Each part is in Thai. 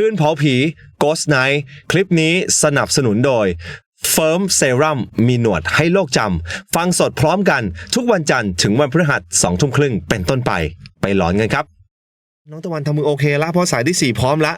คืนเผาผี Ghost Night คลิปนี้สนับสนุนโดย Firm Serum มีหนวดให้โลกจำ ฟังสดพร้อมกันทุกวันจันทร์ถึงวันพฤหัสสองทุ่มครึ่งเป็นต้นไป ไปหลอนกันครับ น้องตะวันทำมือโอเคละเพราะสายที่สี่พร้อมละ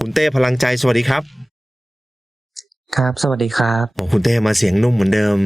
คุณเต้พลังใจสวัสดีครับครับ สวัสดีครับ โอ้คุณเต้มาเสียงนุ่มเหมือนเดิม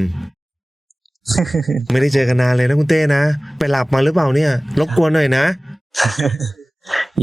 ไม่ได้เจอกันนานเลยนะคุณเต้นะ ไปหลับมาหรือเปล่าเนี่ย รบกวนหน่อยนะ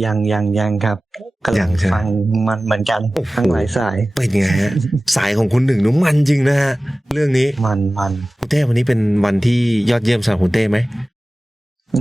ยังยังยังครับกำยัลังงใช่ไหมฟังมันเหมือนกันโอ้โหทั้งหลายสายเป็นไงฮะสายของคุณหนึ่งนุ่มมันจริงนะฮะเรื่องนี้มันมันคุณเต้วันนี้เป็นวันที่ยอดเยี่ยมสำหรับคุณเต้ไหม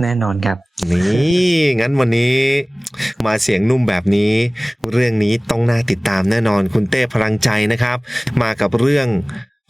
แน่นอนครับ นี่งั้นวันนี้มาเสียงนุ่มแบบนี้ เรื่องนี้ต้องน่าติดตามแน่นอนคุณเต้พลังใจนะครับ มากับเรื่อง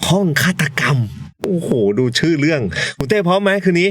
ห้องฆาตกรรม โอ้โห ดูชื่อเรื่อง คุณเต้พร้อมไหมคืนนี้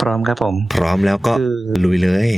พร้อมครับผม พร้อมแล้วก็คือลุยเลย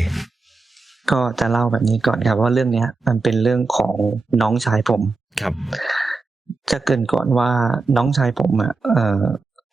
ก็จะเล่าแบบนี้ก่อนครับว่าเรื่องเนี้ย มันเป็นเรื่องของน้องชายผมครับ จะเกรินก่อนว่าน้องชายผมอะเออ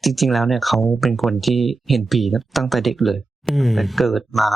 จริง ๆ แล้วเนี่ยเขาเป็นคนที่เห็นผีตั้งแต่เด็กเลยอืมแต่เกิดมา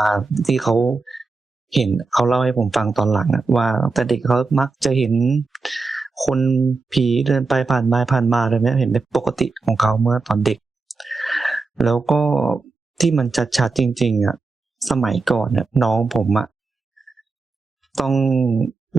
ที่เขาเห็นเขาเล่าให้ผมฟังตอนหลังอะว่าตั้งแต่เด็กเขามักจะเห็นคนผีเดินไปผ่านมาผ่านมาอะไรเนี้ยเห็นเป็นปกติของเขาเมื่อตอนเด็ก แล้วก็ที่มันชัดชัดๆจริง ๆอะสมัยก่อนอะน้องผมอะ ต้อง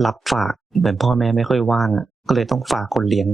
รับฝากเหมือนพ่อแม่ไม่ค่อยว่างอะก็เลยต้องฝากคนเลี้ยง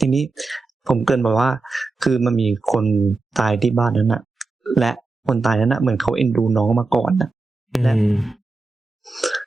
ทีนี้ผมเกรินบอกว่า คือมันมีคนตายที่บ้านนั้นอะและคนตายนั้นอะเหมือนเขาเอ็นดูน้องมาก่อนอะและอืม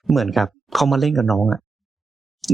เหมือนกับเขามาเล่นกับน้องอะ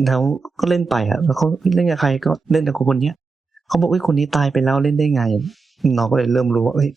แล้วก็เล่นไปอะแล้วเขาเล่นกับใครก็เล่นกับคนเนี้ยเขาบอกเอ้ยคนนี้ตายไปแล้วเล่นได้ไงน้องก็เลยเริ่มรู้ว่าเอ้ย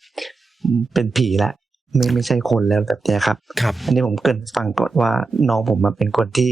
เป็นผีละ ไม่ไม่ใช่คนแล้วแบบเนี้ยครับครับ อันนี้ผมเกรินฟังก่อนว่าน้องผมมาเป็นคนที่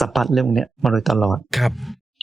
สัมผัสเรื่องเนี้ยมาโดยตลอดครับ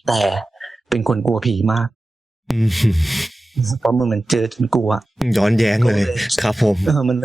แต่เป็นคนกลัวผีมากอืมเพราะมันเหมือนเจอจนกลัว ย้อนแย้งเลย ครับผมเออมัน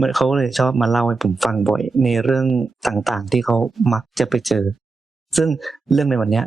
มันเขาเลยชอบมาเล่าให้ผมฟังบ่อย ในเรื่องต่างๆที่เขามักจะไปเจอ ซึ่งเรื่องในวันเนี้ย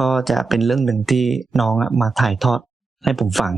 ก็จะเป็นเรื่องหนึ่งที่น้องอะมาถ่ายทอดให้ผมฟัง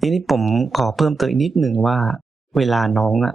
ทีนี้ผมขอเพิ่มเติมอีกนิดหนึ่งว่า เวลาน้องอะ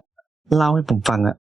เล่าให้ผมฟังอะ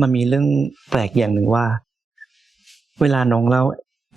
มันมีเรื่องแปลกอย่างหนึ่งว่า เวลาน้องเล่า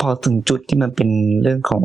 พอถึงจุดที่มันเป็นเรื่องของ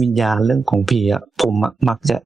วิญญาณเรื่องของผีอะผมมักจะ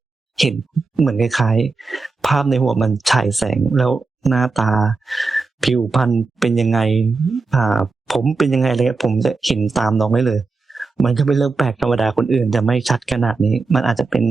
เห็นเหมือนคล้ายๆ ภาพในหัวมันฉายแสงแล้วหน้าตา ผิวพรรณเป็นยังไง อ่า ผมเป็นยังไงอะไรเงี้ยผมจะเห็นตามน้องได้เลย มันก็เป็นเรื่องแปลกธรรมดาคนอื่นจะไม่ชัดขนาดนี้ มันอาจจะเป็น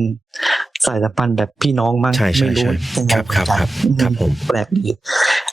สายสัมพันธ์แบบพี่น้องมั้งใช่ใช่ไม่รู้ใช่ยังไงครับครับครับครับผมแปลกดี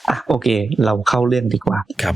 อะโอเค เราเข้าเรื่องดีกว่าครับ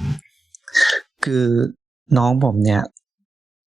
คือน้องผมเนี่ย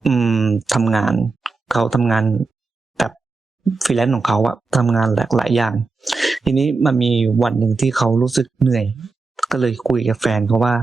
อืมทำงานเขาทำงานแบบฟรีแลนซ์ของเขาอะทำงานหลากหลายอย่าง ทีนี้มันมีวันหนึ่งที่เขารู้สึกเหนื่อย ก็เลยคุยกับแฟนเขาว่า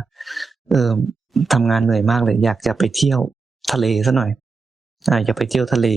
เออทำงานเหนื่อยมากเลย อยากจะไปเที่ยวทะเลซะหน่อย อ่าอยากไปเที่ยวทะเล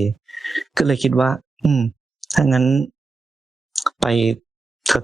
ก็เลยคิดว่า อืม ถ้างั้นไป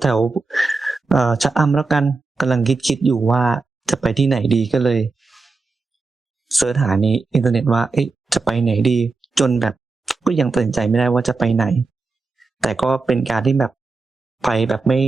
แถวๆเอ่อชะอำแล้วกันกำลังคิดคิดอยู่ว่าจะไปที่ไหนดีก็เลยเสิร์ชหาในอินเทอร์เน็ตว่าเอ๊ะจะไปไหนดี จนแบบก็ยังตัดสินใจไม่ได้ว่าจะไปไหน แต่ก็เป็นการที่แบบไปแบบไม่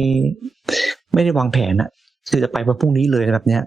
ไม่ได้วางแผนอะคือจะไปวันพรุ่งนี้เลยแบบเนี้ย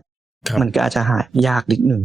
ครับมันก็อาจจะหายากนิดหนึ่ง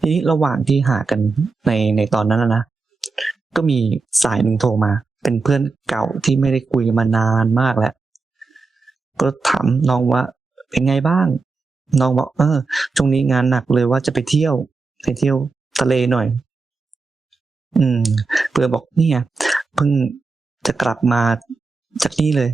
ทีนี้ระหว่างที่หากันในในตอนนั้นนะนะก็มีสายหนึ่งโทรมา เป็นเพื่อนเก่าที่ไม่ได้คุยมานานมากแล้ว ก็ถามน้องว่า เป็นไงบ้าง น้องบอกเออช่วงนี้งานหนักเลยว่าจะไปเที่ยว ไปเที่ยวทะเลหน่อย อืม เพื่อนบอกเนี่ยเพิ่งจะกลับมาจากนี่เลย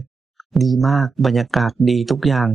ดีมากบรรยากาศดีทุกอย่าง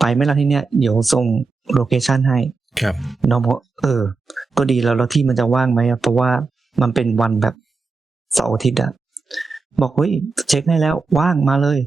ไปไหม่ละที่เนี้ยเดี๋ยวส่งโลเคชันให้ ครับ น้องบอกเออ ก็ดีแล้วแล้วที่มันจะว่างไหมอะเพราะว่ามันเป็นวันแบบเสาร์อาทิตย์อะ บอกเฮ้ยเช็คให้แล้วว่างมาเลย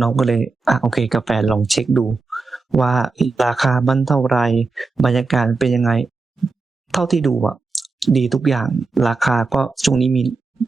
น้องก็เลยอะโอเค กาแฟลองเช็คดู ว่าราคามันเท่าไหรบรรยากาศเป็นยังไง เท่าที่ดูอะดีทุกอย่างราคาก็ช่วงนี้มี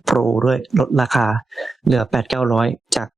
โปรด้วยลดราคาเหลือแปดเก้าร้อยจาก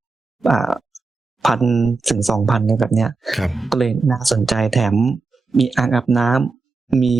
อ่าพันถึงสองพันในแบบเนี้ยครับก็เลยน่าสนใจแถมมีอ่างอาบน้ำมี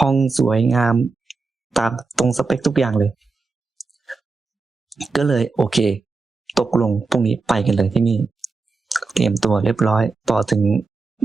ห้องสวยงาม ตามตรงสเปคทุกอย่างเลย ก็เลยโอเค ตกลงพรุ่งนี้ไปกันเลยที่นี่ เตรียมตัวเรียบร้อยต่อถึง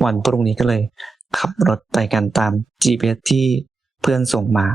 วันพรุ่งนี้ก็เลย ขับรถไปกันตาม GPS ที่เพื่อนส่งมา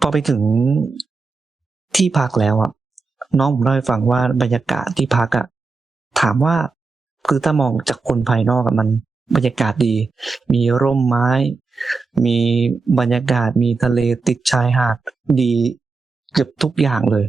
พอไปถึงที่พักแล้วอะ น้องผมเล่าให้ฟังว่าบรรยากาศที่พักอะถามว่าคือถ้ามองจากคนภายนอกมันบรรยากาศดี มีร่มไม้ มีบรรยากาศมีทะเลติดชายหาดดีเกือบทุกอย่างเลย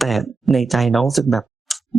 แต่ในใจน้องรู้สึกแบบ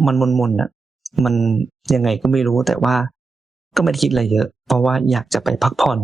มันมนๆอะ มันยังไงก็ไม่รู้แต่ว่าก็ไม่ได้คิดอะไรเยอะ เพราะว่าอยากจะไปพักผ่อน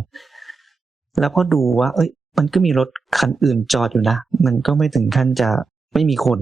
แล้วก็ดูว่า เอ้ย มันก็มีรถคันอื่นจอดอยู่นะ มันก็ไม่ถึงขั้นจะไม่มีคน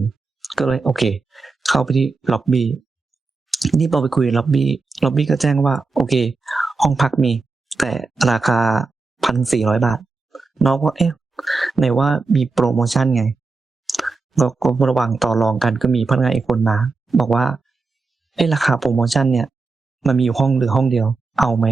ก็เลย โอเค เข้าไปที่ล็อบบี้ นี่พอไปคุยล็อบบี้ ล็อบบี้ก็แจ้งว่า โอเค ห้องพักมี แต่ราคาพันสี่ร้อยบาท น้องก็เอ๊ะไหนว่ามีโปรโมชั่นไง แล้วก็ระหว่างต่อรองกันก็มีพนักงานอีกคนมา บอกว่าเอ้ราคาโปรโมชั่นเนี่ย มันมีอยู่ห้องหรือห้องเดียว เอาไหม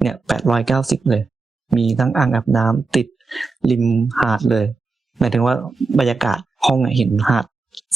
เนี่ยแปดร้อยเก้าสิบเลย มีทั้งอ่างอาบน้ำติดริมหาดเลยหมายถึงว่าบรรยากาศห้องอะเห็นหาด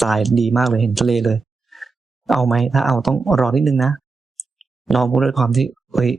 ทรายดีมากเลยเห็นทะเลเลย เอาไหมถ้าเอาต้องรอนิดนึงนะน้องพูดด้วยความที่เฮ้ย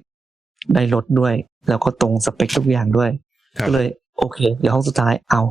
ได้รถด้วย แล้วก็ตรงสเปคทุกอย่างด้วยครับก็เลย โอเค เดี๋ยวห้องสุดท้ายเอา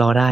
รอได้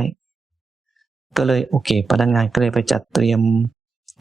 ก็เลยโอเคพนักงานก็เลยไปจัดเตรียม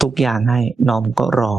ทุกอย่างให้น้องก็รอ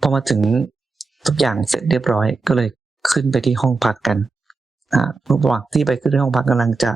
พอมาถึงทุกอย่างเสร็จเรียบร้อย ก็เลยขึ้นไปที่ห้องพักกันอ่าระหว่างที่ไปขึ้นที่ห้องพักกำลังจะ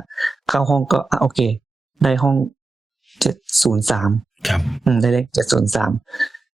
เข้าห้องก็อะโอเค ได้ห้องเจ็ดศูนย์สามครับอืมได้เลขเจ็ดศูนย์สาม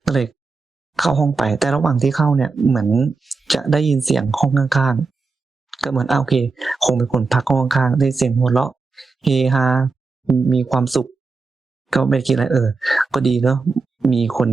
ก็เลยเข้าห้องไป แต่ระหว่างที่เข้าเนี่ย เหมือนจะได้ยินเสียงห้องข้างๆก็เหมือนอ่าโอเค คงเป็นคนพักห้องข้างๆได้เสียงหัวเราะ เฮฮา มีความสุข ก็ไม่ได้คิดอะไรเออ ก็ดีเนาะ มีคน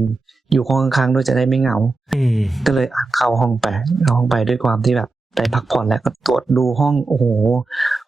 อยู่ห้องข้างๆด้วยจะได้ไม่เหงา อืม ก็เลยอะเข้าห้องไปเข้าห้องไปด้วยความที่แบบได้พักผ่อนแล้วก็ตรวจดูห้องโอ้โห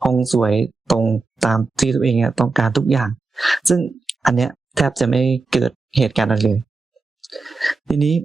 ห้องสวยตรงตามที่ตัวเองอะต้องการทุกอย่าง ซึ่งอันเนี้ยแทบจะไม่เกิดเหตุการณ์อะไรเลย ทีนี้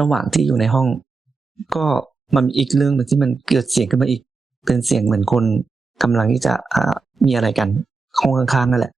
ระหว่างที่อยู่ในห้อง ก็มันมีอีกเรื่องหนึ่งที่มันเกิดเสียงขึ้นมาอีก เป็นเสียงเหมือนคน กำลังที่จะอ่ามีอะไรกันห้องข้างๆนั่นแหละ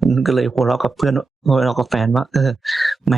มันก็เลยหัวเราะกับเพื่อนหัวเราะกับแฟนว่า เออแหม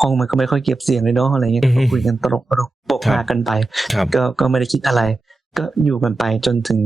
ห้องมันก็ไม่ค่อยเก็บเสียงเลยเนาะอะไรเงี้ยอือฮึก็คุยกันตลกตลกโปกครับฮากันไปครับก็ก็ไม่ได้คิดอะไร ก็อยู่กันไปจนถึง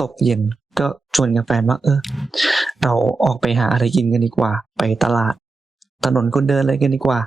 ตกเย็นก็ชวนกับแฟนว่าเออ เราออกไปหาอะไรกินกันดีกว่า ไปตลาด ถนนคนเดินอะไรกันดีกว่า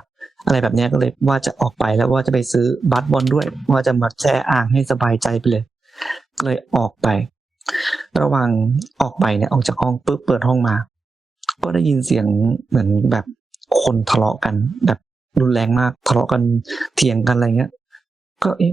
อะไรแบบเนี้ยก็เลยว่าจะออกไปแล้วว่าจะไปซื้อบาสบอลด้วย ว่าจะมาแช่อ่างให้สบายใจไปเลย ก็เลยออกไป ระหว่างออกไปเนี่ยออกจากห้องปุ๊บเปิดห้องมา ก็ได้ยินเสียงเหมือนแบบคนทะเลาะกัน แบบรุนแรงมากทะเลาะกันเถียงกันอะไรเงี้ย ก็เอ๊ะ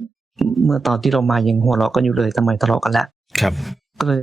เมื่อตอนที่เรามายังหัวเราะกันอยู่เลยทำไมทะเลาะกันแล้วครับ ก็เลย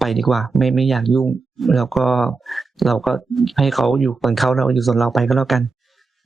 ไปดีกว่า ไม่ไม่อยากยุ่ง แล้วก็เราก็ให้เขาอยู่ส่วนเขาเราอยู่ส่วนเราไปก็แล้วกัน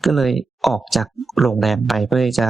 ก็เลยออกจากโรงแรมไปเพื่อที่จะ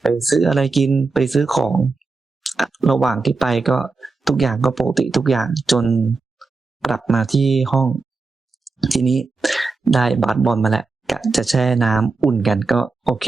ไปซื้ออะไรกินไปซื้อของอะระหว่างที่ไปก็ ทุกอย่างก็ปกติทุกอย่างจนกลับมาที่ห้อง ทีนี้ได้บาสบอลมาแล้วกะจะแช่น้ำอุ่นกันก็โอเค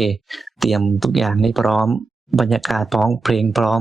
เตรียมทุกอย่างให้พร้อม บรรยากาศพร้อมเพลงพร้อม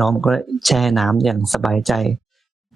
น้องก็แช่น้ำอย่างสบายใจ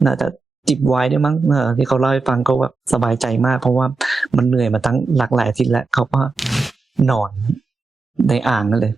น่าจะจิบไวน์ด้วยมั้งเออที่เขาเล่าให้ฟังก็แบบสบายใจมาก เพราะว่ามันเหนื่อยมาทั้งหลากหลายทิตย์แล้วเขาก็นอนในอ่างนั่นเลย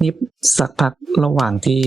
นี่สักพักระหว่างที่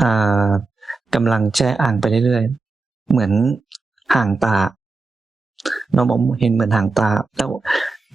อ่ากำลังแช่อ่างไปเรื่อยๆ เหมือนห่างตา น้องบอกเห็นเหมือนห่างตา แล้ว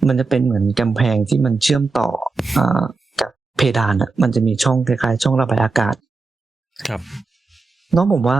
มันจะเป็นเหมือนกำแพงที่มันเชื่อมต่ออ่ากับเพดานอะ มันจะมีช่องคล้ายๆ ช่องระบายอากาศ ครับ น้องผมว่า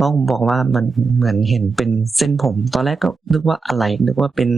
น้องผมบอกว่ามันเหมือนเห็นเป็นเส้นผม ตอนแรกก็นึกว่าอะไรนึกว่าเป็น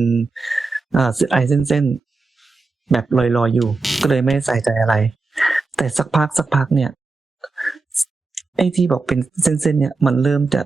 อ่าไอเส้นเส้นๆแบบลอยๆอยู่ ก็เลยไม่ใส่ใจอะไร แต่สักพักสักพักเนี่ย ไอ้ที่บอกเป็นเส้นๆเนี่ยมันเริ่มจะ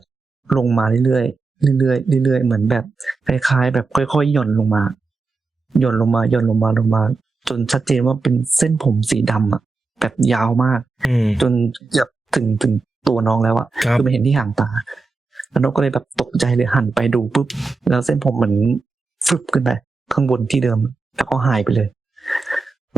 ลงมาเรื่อยๆเรื่อยๆเรื่อยๆเหมือนแบบคล้ายๆ แบบค่อยๆหย่อนลงมาหย่อนลงมาหย่อนลงมาลงมา จนชัดเจนว่าเป็นเส้นผมสีดำอะแบบยาวมากอืมจนเกือบถึงถึงตัวน้องแล้วอะครับคือไม่เห็นที่ห่างตา แล้วน้องก็เลยแบบตกใจเลยหันไปดูปุ๊บ แล้วเส้นผมเหมือนฟึบขึ้นไปข้างบนที่เดิม แล้วก็หายไปเลย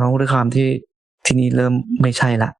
น้องด้วยความที่ที่นี่เริ่มไม่ใช่ละ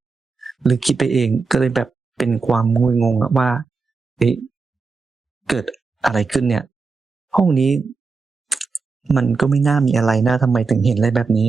หรือคิดไปเองก็เลยแบบ เป็นความงุยงงว่าเอ๊ะเกิดอะไรขึ้นเนี่ย ห้องนี้มันก็ไม่น่ามีอะไรนะทำไมถึงเห็นอะไรแบบนี้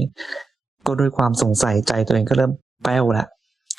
ก็ด้วยความสงสัยใจตัวเองก็เริ่มแป้วล้ว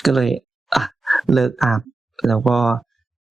ก็เลยอะเลิกอาบ แล้วก็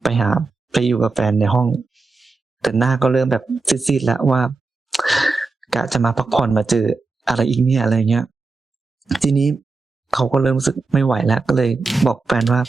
ไปหาไปอยู่กับแฟนในห้อง แต่หน้าก็เริ่มแบบซีดๆแล้วว่ากะจะมาพักผ่อนมาเจออะไรอีกเนี่ยอะไรเงี้ย ทีนี้เขาก็เริ่มรู้สึกไม่ไหวแล้ว ก็เลยบอกแฟนว่า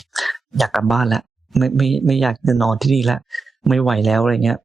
อยากกลับบ้านแล้วไม่ไม่ไม่อยากจะนอนที่นี่แล้วไม่ไหวแล้วอะไรเงี้ย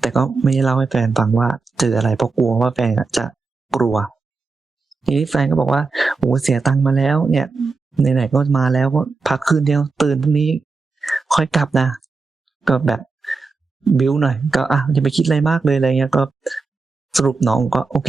แต่ก็ไม่ได้เล่าให้แฟนฟังว่าเจออะไรเพราะกลัวว่าแฟนจะกลัวทีนี้แฟนก็บอกว่าโอ้เสียตังค์มาแล้ว เนี่ยไหนๆก็มาแล้วก็พักคืนเดียวตื่นพรุ่งนี้ ค่อยกลับนะก็แบบบิ้วหน่อย ก็อะอย่าไปคิดอะไรมากเลยอะไรเงี้ยก็สรุปน้องก็ โอเค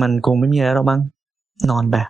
มันคงไม่มีอะไรแล้วบ้างนอนแบบ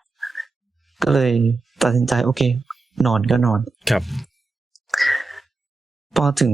ก็เลยตัดสินใจโอเค นอนก็นอนครับ พอถึง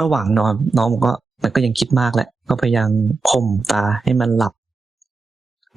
ระหว่างนอนน้องผมก็มันก็ยังคิดมากแหละ ก็พยายามข่มตาให้มันหลับ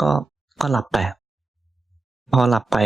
ก็ก็หลับไปพอหลับไป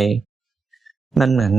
มันเหมือน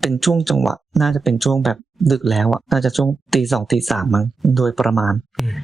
เป็นช่วงจังหวะ น่าจะเป็นช่วงแบบดึกแล้วอะน่าจะช่วงตีสองตีสามมั้งโดยประมาณอืม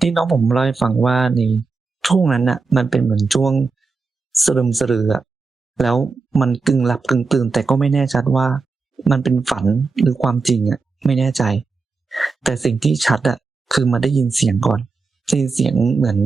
ที่น้องผมเล่าให้ฟังว่าในช่วงนั้นน่ะมันเป็นเหมือนช่วงสลึมสลืออะแล้วมันกึ่งหลับกึ่งตื่นแต่ก็ไม่แน่ชัดว่า มันเป็นฝันหรือความจริงอะไม่แน่ใจ แต่สิ่งที่ชัดอะคือมาได้ยินเสียงก่อนได้ยินเสียงเหมือน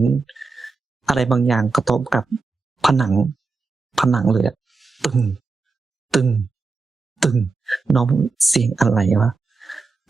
อะไรบางอย่างกระทบกับผนังผนังเลยอะตึง ตึง ตึง น้องเสียงอะไรวะ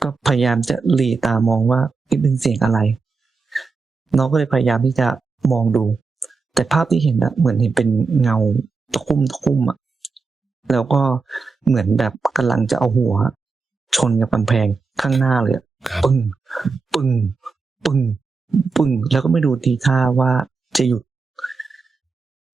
ก็พยายามจะหลีตามองว่านี่เป็นเสียงอะไร น้องก็เลยพยายามที่จะมองดู แต่ภาพที่เห็นอะเหมือนเห็นเป็นเงาตะคุ่มตะคุ่มอะ แล้วก็เหมือนแบบกำลังจะเอาหัว ชนกับกำแพงข้างหน้าเลยอะครับปึ้งปึ้งปึ้งปึ้งแล้วก็ไม่ดูทีท่าว่าจะหยุด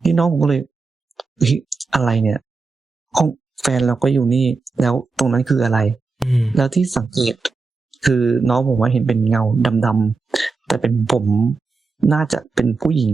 นี่น้องผมก็เลยเฮ้ยอะไรเนี่ยห้องแฟนเราก็อยู่นี่ แล้วตรงนั้นคืออะไรอืมแล้วที่สังเกต คือน้องผมว่าเห็นเป็นเงาดำๆแต่เป็นผมน่าจะเป็นผู้หญิง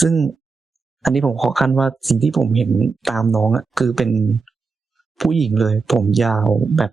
ซึ่ง อันนี้ผมขอคันว่าสิ่งที่ผมเห็นตามน้องอะคือเป็นผู้หญิงเลย ผมยาวแบบ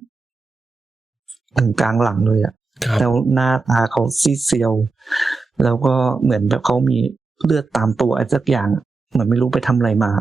ถึงกลางหลังเลยอะครับแล้วหน้าตาเขาซีดเซียว แล้วก็เหมือนแบบเขามีเลือดตามตัวอะไรสักอย่าง เหมือนไม่รู้ไปทำอะไรมา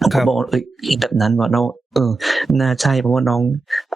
ผมครัก็บบอกว่าเอ้ยเห็นแบบนั้นว่าเราเออ น่าใช่เพราะว่าน้อง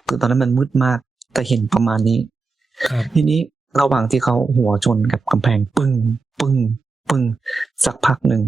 คือตอนนั้นมันมืดมากแต่เห็นประมาณนี้ครับทีนี้ระหว่างที่เขาหัวชนกับกำแพงปึ้งปึ้ง ปึ้งสักพักหนึ่ง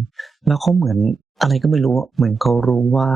แล้วเขาเหมือนอะไรก็ไม่รู้อะเหมือนเขารู้ว่า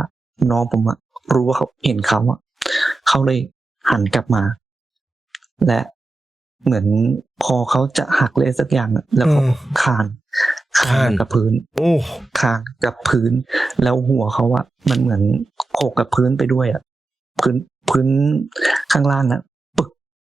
น้องผมอะรู้ว่าเขาเห็นเขาอะเขาเลยหันกลับมา และเหมือนพอเขาจะหักเลยสักอย่างอะแล้วก็อืมคานคานคานกับพื้น โอ้คางกับพื้น แล้วหัวเขาอะมันเหมือนโขกกับพื้นไปด้วยอะพื้นพื้นข้างล่างอะปึก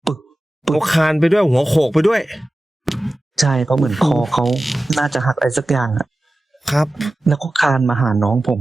ปึกปึหัวกคานไปด้วยหัวโขกไปด้วย ใช่เพราะเหมือนคอเขาน่าจะหักอะไรสักอย่างอะครับ แล้วก็คานมาหาน้องผม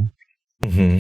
อือหือ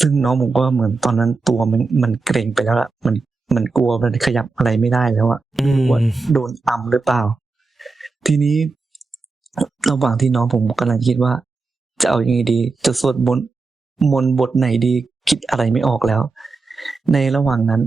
ซึ่งน้องผมก็เหมือนตอนนั้นตัวมันมันเกรงไปแล้วล่ะ มันมันกลัวมันขยับอะไรไม่ได้แล้วอะอืมว่าโดนอัมหรือเปล่า ทีนี้ ระหว่างที่น้องผมกำลังคิดว่า จะเอาอยัางไงดี จะสวดมนต์มนต์บทไหนดี คิดอะไรไม่ออกแล้ว ในระหว่างนั้น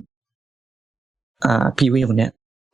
อ่า พี่วิวเนี่ย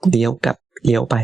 เลี้ยวกลับเลี้ยวไป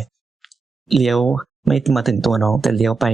เลี้ยวไม่มาถึงตัวน้อง แต่เลี้ยวไป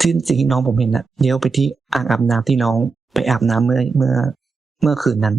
ที่สิ่งที่น้องผมเห็นนะเลี้ยวไปที่อ่างอาบน้ำที่น้องไปอาบน้ำเมื่อเมื่อเมื่อคืนนั้น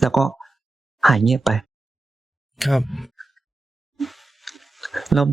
แล้วก็หายเงียบไป ครับแล้ว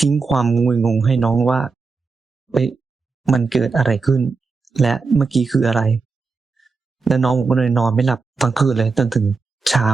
ทิ้งความงุยงงให้น้องว่าเอ้ยมันเกิดอะไรขึ้น และเมื่อกี้คืออะไร แล้วน้องผมก็เลยนอนไม่หลับทั้งคืนเลยจนถึงเช้า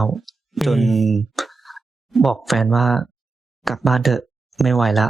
จนอืมบอกแฟนว่ากลับบ้านเถอะ ไม่ไหวละ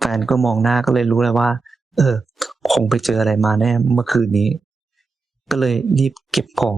แฟนก็มองหน้าก็เลยรู้เลยว่า เออ คงไปเจออะไรมาแน่เมื่อคืนนี้ ก็เลยรีบเก็บของ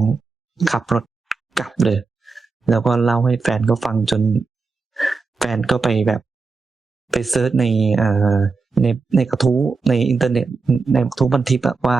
ขับรถกลับเลย แล้วก็เล่าให้แฟนก็ฟังจน แฟนก็ไปแบบ ไปเซิร์ชในเอ่อในในกระทู้ในอินเทอร์เน็ตในกระทู้บันทิปอะว่า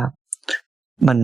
มัน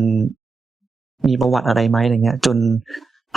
มีประวัติอะไรไหมอะไรเงี้ย จน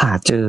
หาเจอ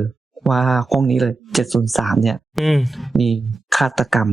ว่าห้องนี้เลยเจ็ดศูนย์สามเนี่ย อืมมีฆาตกรรม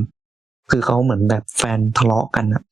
คือเขาเหมือนแบบแฟนทะเลาะกันอะ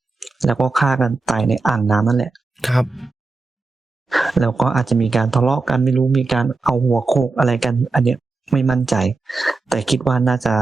แล้วก็ฆ่ากันตายในอ่างน้ำนั่นแหละ ครับ แล้วก็อาจจะมีการทะเลาะกันไม่รู้มีการเอาหัวโขกอะไรกัน อันเนี้ยไม่มั่นใจ แต่คิดว่าน่าจะ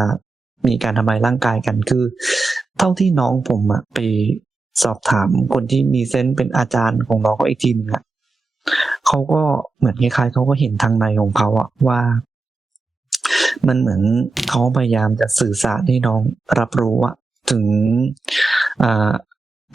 มีการทำลายร่างกายกันคือ เท่าที่น้องผมอะไปสอบถามคนที่มีเซนส์เป็นอาจารย์ของน้องเขาอีกทีหนึงอะเขาก็เหมือนคล้ายๆเขาก็เห็นทางในของเขาอะว่า มันเหมือนเขาพยายามจะสื่อสารให้น้องรับรู้อะ ถึงอ่า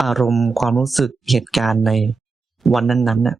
อารมณ์ความรู้สึกเหตุการณ์ในวันนั้นๆน่ะ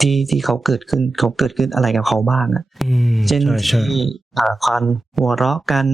ที่ที่เขาเกิดขึ้นเขาเกิดขึ้นอะไรกับเขาบ้างอะอืมเช่นใช่ใช่ที่อ่าการหัวเราะกัน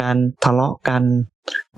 การทะเลาะกัน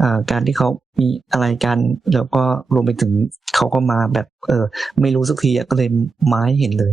อ่าการที่เขามีอะไรกัน แล้วก็รวมไปถึงเขาก็มาแบบ เออ ไม่รู้สักทีอะก็เลยมาให้เห็นเลย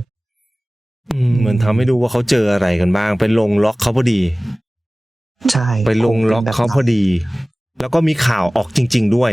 อืมเหมือนทำให้ดูว่าเขาเจออะไรกันบ้างไปลงล็อกเขาพอดี ใช่ ไปลงล็อกเขาพอดี แล้วก็มีข่าวออกจริง ๆ ด้วย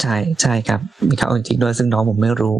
ใช่ใช่ครับ มีข่าวจริงๆด้วยซึ่งน้องผมไม่รู้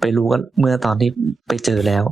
ไปรู้กันเมื่อตอนที่ไปเจอแล้ว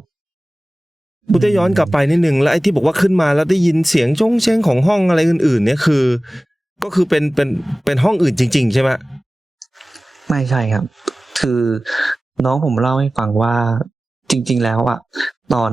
กูจะย้อนกลับไปนิดนึงแล้วไอ้ที่บอกว่าขึ้นมาแล้วได้ยินเสียงจ้งเช้งของห้องอะไรอื่น ๆ เนี่ยคือ ก็คือเป็นเป็นเป็นห้องอื่นจริง ๆ ใช่ไหมไม่ใช่ครับ คือน้องผมเล่าให้ฟังว่าจริง ๆ แล้วอะตอน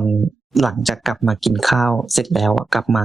หลังจากกลับมากินข้าวเสร็จแล้วอะกลับมา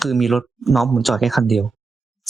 คือมีรถน้องผมจอดแค่คันเดียว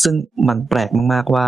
ซึ่งมันแปลกมากๆว่า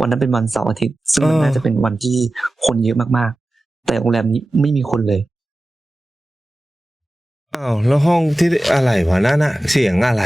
วันนั้นเป็นวันเสาร์อาทิตย์ ซึ่งมันน่าจะเป็นวันที่คนเยอะมากๆ แต่โรงแรมนี้ไม่มีคนเลยอ้าวแล้วห้องที่อะไรวะนั่นอะเสียงอะไร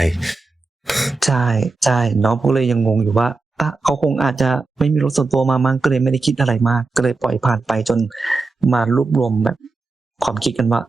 ใช่ใช่น้องผมก็เลยยังงงอยู่ว่าอะเขาคงอาจจะไม่มีรถส่วนตัวมามั้งก็เลยไม่ได้คิดอะไรมาก ก็เลยปล่อยผ่านไปจนมารวบรวมแบบความคิดกันว่า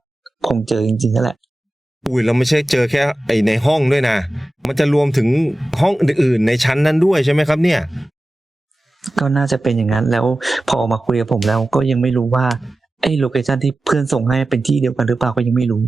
คงเจอจริงๆนั่นแหละ อุ้ยเราไม่ใช่เจอแค่ไอในห้องด้วยนะ มันจะรวมถึงห้องอื่นๆในชั้นนั้นด้วยใช่ไหมครับเนี่ย ก็น่าจะเป็นอย่างนั้นแล้วพอมาคุยกับผมแล้วก็ยังไม่รู้ว่าไอ้โลเคชันที่เพื่อนส่งให้เป็นที่เดียวกันหรือเปล่าก็ยังไม่รู้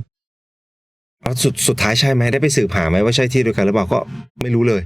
เอาสุดสุดท้ายใช่ไหมได้ไปสืบหาไหมว่าใช่ที่เดียวกันหรือเปล่าก็ไม่รู้เลย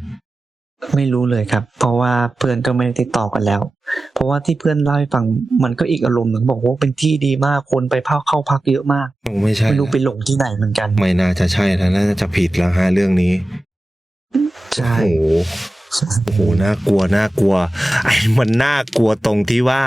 ไม่รู้เลยครับ เพราะว่าเพื่อนก็ไม่ได้ติดต่อกันแล้ว เพราะว่าที่เพื่อนเล่าให้ฟังมันก็อีกอารมณ์หนึ่งบอกว่าเป็นที่ดีมากคนไปพักเข้าพักเยอะมากโอ้ไม่ใช่ไม่รู้ไปหลงที่ไหนเหมือนกัน ไม่น่าจะใช่แล้วน่าจะผิดแล้วฮะเรื่องนี้ใช่โอ้โหโอ้โหน่ากลัวน่ากลัวไอ้มันน่ากลัวตรงที่ว่า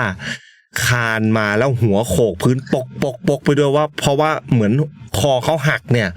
คานมาแล้วหัวโขกพื้นปกปกปกไปด้วยว่า เพราะว่าเหมือนคอเขาหักเนี่ย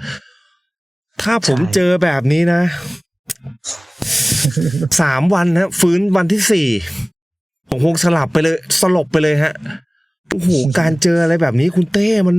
ถ้าผมเจอแบบนี้นะ สามวันนะฟื้นวันที่สี่ผมคงสลับไปเลย สลบไปเลยฮะโอ้โหการเจออะไรแบบนี้คุณเต้มัน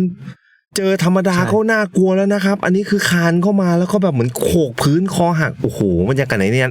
เจอธรรมดาก็น่ากลัวแล้วนะครับ อันนี้คือคานเข้ามาแล้วก็แบบเหมือนโขกพื้นคอหักโอ้โหมันจะกันไหนเนี่ย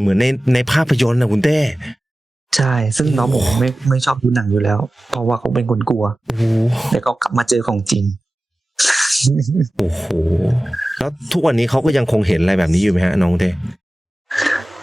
เหมือนในในภาพยนตร์นะคุณเต้ใช่ ซึ่งน้องผมไม่ไม่ชอบดูหนังอยู่แล้ว เพราะว่าเขาเป็นคนกลัวโอ้โหแต่ก็กลับมาเจอของจริงโอ้โหแล้วทุกวันนี้เขาก็ยังคงเห็นอะไรแบบนี้อยู่ไหมฮะน้องเต้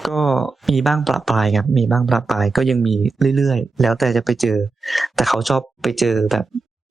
ก็มีบ้างประปรายครับ มีบ้างประปรายก็ยังมีเรื่อยๆ แล้วแต่จะไปเจอ แต่เขาชอบไปเจอแบบ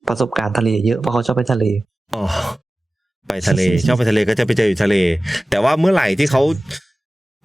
ประสบการณ์ทะเลเยอะเพราะเขาชอบไปทะเลอ๋อไปทะเล ชอบไปทะเลก็จะไปเจออยู่ทะเล แต่ว่าเมื่อไหร่ที่เขา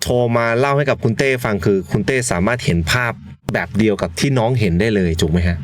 โทรมาเล่าให้กับคุณเต้ฟังคือคุณเต้สามารถเห็นภาพแบบเดียวกับที่น้องเห็นได้เลยถูกไหมฮะ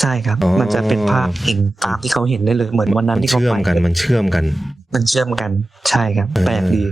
ใช่ครับอ๋อมันจะเป็นภาพเห็นตามที่เขาเห็นได้เลย เหมือนวันนั้นมันที่เขาเชื่อไปมกัน มันเชื่อมกัน มันเชื่อมกัน ใช่ครับเออแปลกดี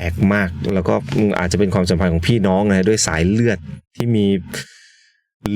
แปลกมาก แล้วก็อาจจะเป็นความสัมพันธ์ของพี่น้องนะด้วยสายเลือดที่มี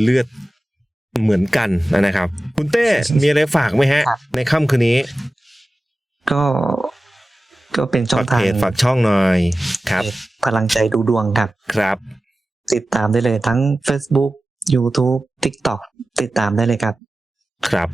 เลือดเหมือนกันนะครับ คุณเต้ มีอะไรฝากไหมฮะครับในค่ำคืนนี้ ก็ก็เป็นช่อฝางกทาเพงจฝากช่องหน่อยครับ พลังใจดูดวงครับครับ ติดตามได้เลยทั้ง Facebook YouTube TikTok ติดตามได้เลยครับ ครับ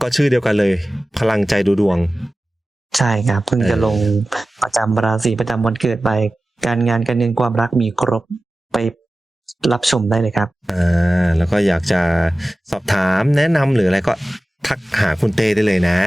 ก็ชื่อเดียวกันเลย พลังใจดูดวง ใช่ครับเพิ่งจะเออลง ประจำราศีประจำวันเกิดไป การงานการเงินความรักมีครบไปรับชมได้เลยครับอ่าแล้วก็อยากจะสอบถามแนะนำหรืออะไรก็ทักหาคุณเต้ได้เลยนะ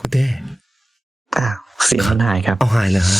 คุณเต้อ้าวเสียงมันหายครับเอาหายเลยฮะ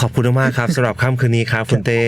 ขอบคุณมากๆครับสำหรับค่ำคืนนี้ครับ คุณเต้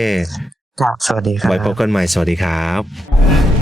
ครับสวัสดีครับไว้พบกันใหม่สวัสดีครับ